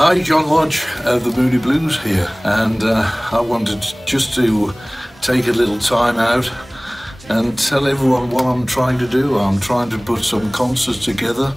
Hi, John Lodge of the Moody Blues here, and uh, I wanted just to take a little time out and tell everyone what I'm trying to do. I'm trying to put some concerts together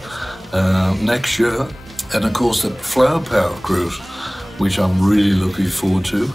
uh, next year, and of course, the Flower Power Cruise, which I'm really looking forward to.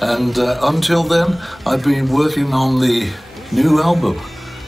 And uh, until then, I've been working on the new album,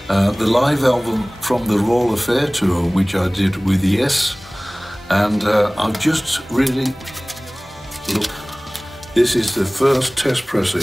uh, the live album from the Royal Affair tour, which I did with Yes and uh, I've just really look this is the first test pressing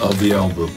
of the album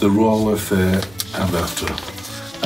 the Royal Affair and After.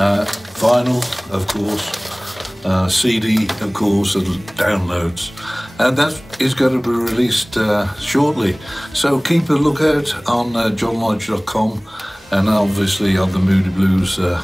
Uh, vinyl of course uh, CD of course and downloads. And that is going to be released uh, shortly. So keep a lookout on uh, johnlodge.com and obviously on the Moody Blues uh,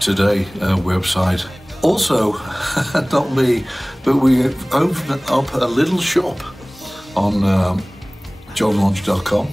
Today website also, not me, but we opened up a little shop on um, johnlodge.com.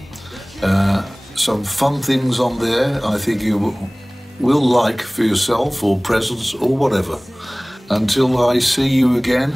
Uh, some fun things on there I think you will like for yourself or presents or whatever. Until I see you again,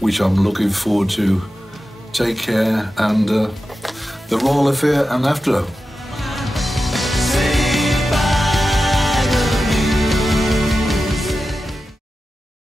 which I'm looking forward to, take care and uh, the Royal Affair and after.